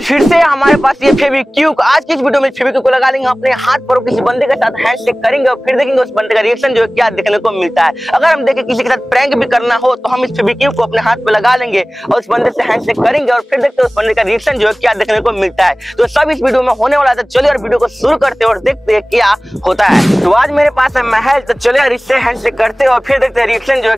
आज फिर से हमारे पास ये फेविक्विक आज की इस वीडियो में फेविक्विक को लगा लेंगे, अपने हाथ पर किसी बंदे के साथ हैंडशेक करेंगे और फिर देखेंगे उस बंदे का रिएक्शन जो है, क्या देखने को मिलता है। अगर हम देखें किसी के साथ प्रैंक भी करना हो तो हम इस फेविक्विक को अपने हाथ पे लगा लेंगे और उस बंदे से हैंडशेक करेंगे और फिर देखते उस बंदे का रिएक्शन जो है, क्या देखने को मिलता है। तो सब इस वीडियो में होने वाला था तो चलिए और वीडियो को शुरू करते और देखते हैं क्या होता है। तो आज मेरे पास है महल तो चलिए और इससे हैंडशेक करते और फिर देखते रिएक्शन जो है,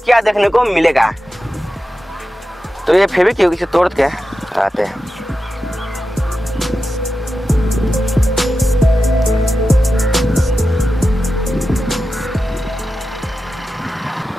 क्या देखने को मिलेगा। तो ये फेविक्विक इसे तोड़ के आते हैं।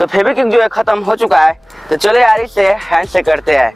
तो फेविक्विक जो है खत्म हो चुका है? तो चले यार इससे हैंड से करते हैं।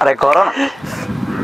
अरे करो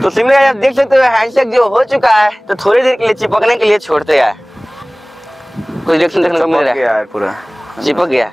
तो सिमले आप देख सकते हो हैंडशेक जो हो चुका है तो थोड़ी देर के लिए चिपकने के लिए छोड़ते हैं। कुछ रिएक्शन देखने को मिल चिपक रहा गया है पूरा। चिपक गया।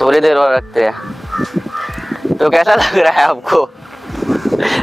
थोड़ी देर और रखते हैं। तो कैसा लग रहा है आपको?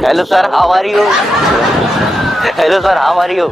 Hello sir how are you hello sir how are you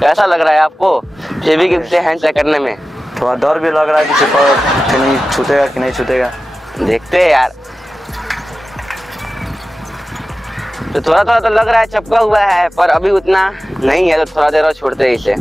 कैसा लग रहा है आपको? फेविक्विक से हैंडशेक करने में। थोड़ा डर भी लग रहा है कि चिपक कि नहीं छूटेगा कि नहीं छूटेगा। देखते हैं यार। तो थोड़ा थोड़ा तो लग रहा है चपका हुआ है पर अभी उतना नहीं है तो थोड़ा देर और छोड़ते हैं इसे।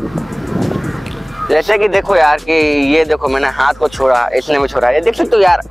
जैसे कि देखो यार कि ये देखो मैंने हाथ को छोड़ा इसने में छोड़ा। ये देख सकते हो यार।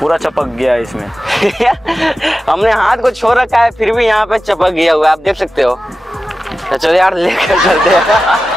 पूरा चपक गया इसमें। हमने हाथ को छोड़ रखा है फिर भी यहाँ पे चपक गया हुआ आप देख सकते हो। तो चलो यार लेकर चलते हैं।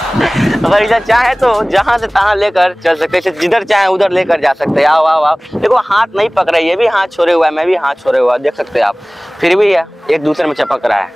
अगर इधर चाहे तो जहाँ से तहाँ लेकर चल सकते हैं जिधर चाहे उधर लेकर जा सकते हैं। आओ आओ आओ। देखो, हाथ नहीं पकड़ ये भी हाथ छोड़े हुआ है, मैं भी हाथ छोड़े हुआ देख सकते हैं आप। फिर भी है, एक दूसरे में चपक रहा है।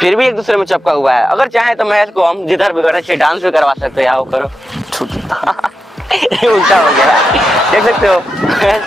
फिर भी एक दूसरे में चपका हुआ है। अगर चाहे तो मैं इसको हम जिधर भी करे डांस भी करवा सकते हैं, आओ करो। उल्टा हो गया। देख सकते हो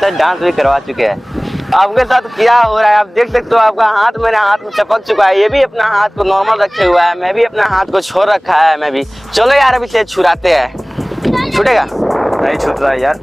डांस भी करवा चुके हैं। आपके साथ क्या हो रहा है? आप देख सकते हो आपका हाथ मेरे हाथ में चपक चुका है। ये भी अपना हाथ को नॉर्मल रखे हुआ है मैं भी अपना हाथ को छोड़ रखा है मैं भी। चलो यार अभी से छुराते हैं। छूटेगा? नहीं छूट रहा है यार।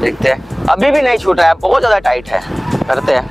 देखते हैं। अभी भी नहीं छूट रहा है बहुत ज़्यादा टाइट है। करते हैं।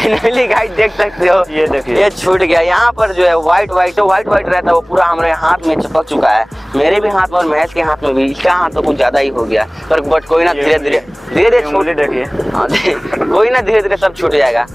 फाइनली गाइस देख सकते हो। ये देखिए। ये छूट गया। यहाँ पर जो है व्हाइट व्हाइट जो व्हाइट व्हाइट रहता है। वो पूरा हमारे हाथ में चिपक चुका है। मेरे भी हाथ में और महेश के हाथ में भी इसका हाथ तो कुछ ज़्यादा ही हो गया। पर बट कोई ना धीरे धीरे धीरे धीरे छूट देखिए। हाँ, धीरे- कोई ना धीरे धीरे सब छूट जाएगा।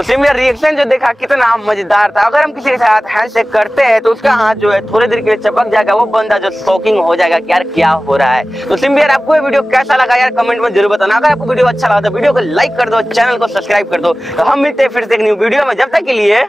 तो सिमिलर रिएक्शन जो देखा कितना मज़ेदार था। अगर हम किसी के साथ हैंडशेक करते हैं तो उसका हाथ जो है थोड़ी देर के लिए चपक जाएगा वो बंदा जो शॉकिंग हो जाएगा कि यार क्या हो रहा है। तो सिमिलर आपको ये वीडियो कैसा लगा? यार कमेंट में ज़रूर बताना। अगर आपको वीडियो अच्छा लगा तो वीडियो को लाइक कर दो चैनल को सब्सक्राइब कर दो। तो हम मिलते हैं फिर से एक न्यू वीडियो में। जब तक के लिए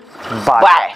बाय